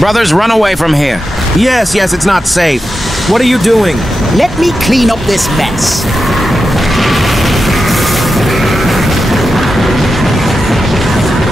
Brothers, run away from here. Yes, yes, it's not safe. What are you doing? Let me clean up this mess.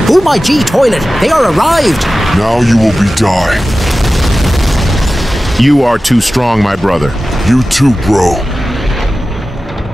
Pull my G toilet. They are arrived. Now you will be dying. You are too strong, my brother. You too, bro.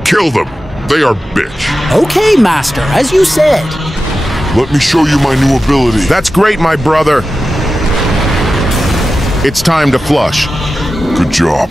Kill them. They are bitch. Okay, Master, as you said. Let me show you my new ability. That's great, my brother. It's time to flush. Good job.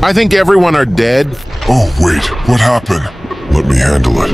I think everyone are dead. Oh, wait. What happened? Let me handle it.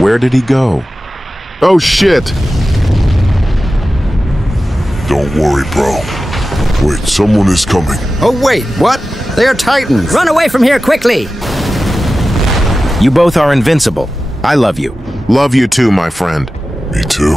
Where did he go? Oh shit! Don't worry, bro. Wait, someone is coming. Oh, wait, what? They are Titans. Run away from here quickly. You both are invincible. I love you. Love you too, my friend. Me too.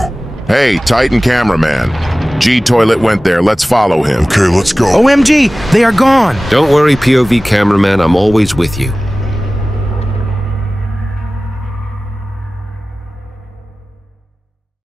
Hey, Titan cameraman. G Toilet went there. Let's follow him. Okay, let's go. OMG, they are gone. Don't worry, POV cameraman, I'm always with you.